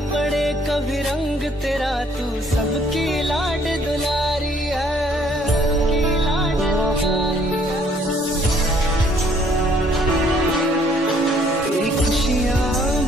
पड़े कभी रंग तेरा, तू सबकी लाड दुलारी है।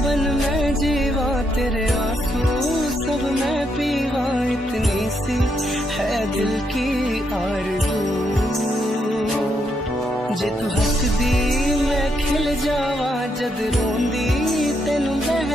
बन मैं जीवा, तेरे आँसू सब मैं पीवा। इतनी सी है दिल की आरज़ू। जे तू हसदी मैं खिल जावा जद रोंदी तेनू बहलावा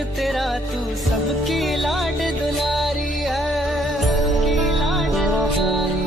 रंग तेरा तू सबकी लाड दुलारी है लाड दुलारी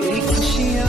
तेरी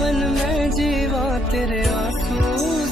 बन मैं जीवा, तेरे आँसू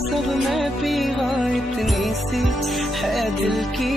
सब मैं पीवा, इतनी सी है दिल की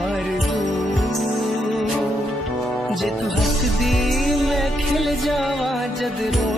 आरज़ू। जे तू हसदी मैं खिल जावा, जद बहला